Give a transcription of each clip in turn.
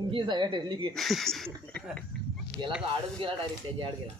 मुंगी सगळ्या ठेवली गेला तो आडच गेला डायरेक्ट त्याची आड गेला.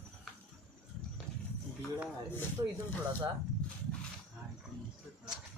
तो इथून थोडासा.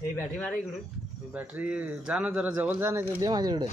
हे बॅटरी मारा इकडून. बॅटरी जा ना जरा जवळ जा नाही तर दे माझ्याकडे.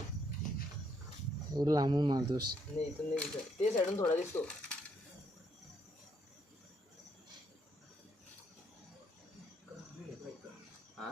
एवढं लांबून मारतोस नाही इथून नाही इथं. ते साईडून थोडा दिसतो. हा?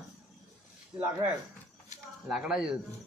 लाकडाची. होती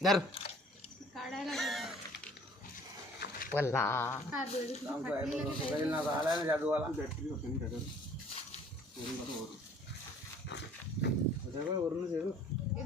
धर. पल्ला.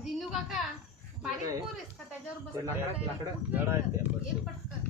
दिनू काका बारीक पोर आहेस का? त्याच्यावर बस ये पटकन.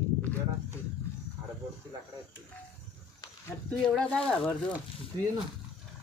तू. एवढा काय घाबरतो? तू ये ना.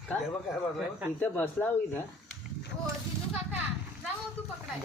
का? इथं बसला हो इथं. हो दिनू काका जा मग तू पकडाय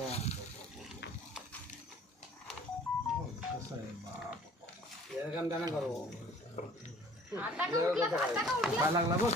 आता का उठलास आता का उठलास लागला बघ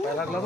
आता का उठलास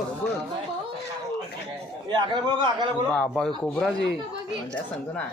बाबा हे कोबराची बघी. त्या सांगतो ना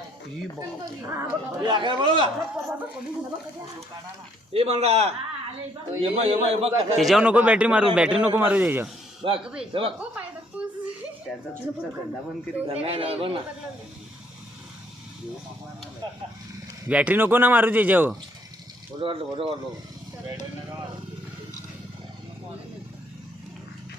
त्याच्यावर नको बॅटरी मारू बॅटरी नको मारू त्याच्यावर बॅटरी नको ना मारू त्याच्यावर.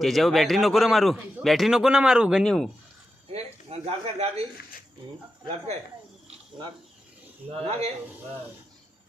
त्याच्यावर बॅटरी नको ना मारू. बॅटरी नको ना मारू गणीव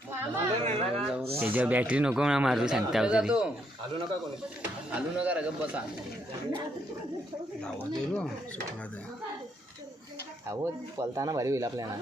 त्याच्यावर बॅटरी नको ना मारू सांगता हालू नका कोणी. हालू नका रे गप्प बसा अहो पलताना भारी होईल आपल्याला.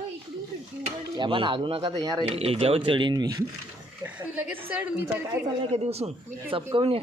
या पण हालू नका तर ह्या राहील याच्यावर चढीन मी. तू लगेच चढ मी काय चाललंय कधी बसून चपकवून मी.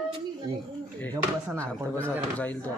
गप्प बसा ना आपण बसा जाईल तो.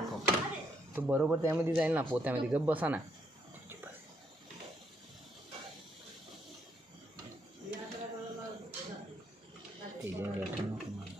तो बरोबर त्यामध्ये जाईल ना पोत्यामध्ये. गप बसा ना. त्याच्यावर